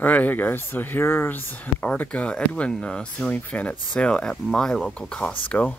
Alright, hey guys, so here's an Artika Edwin uh, ceiling fan at sale at my local Costco.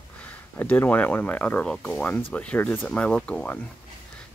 I did one at one of my other local ones, but here it is at my local one.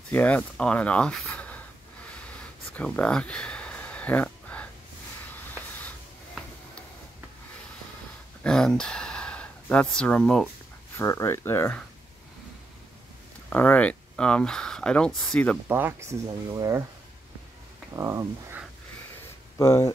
So yeah, it's on and off. Let's go back. Yeah. And that's the remote for it right there. Alright, um, I don't see the boxes anywhere. Um, but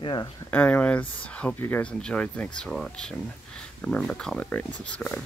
yeah, anyways, hope you guys enjoyed. Thanks for watching. Remember to comment, rate, and subscribe.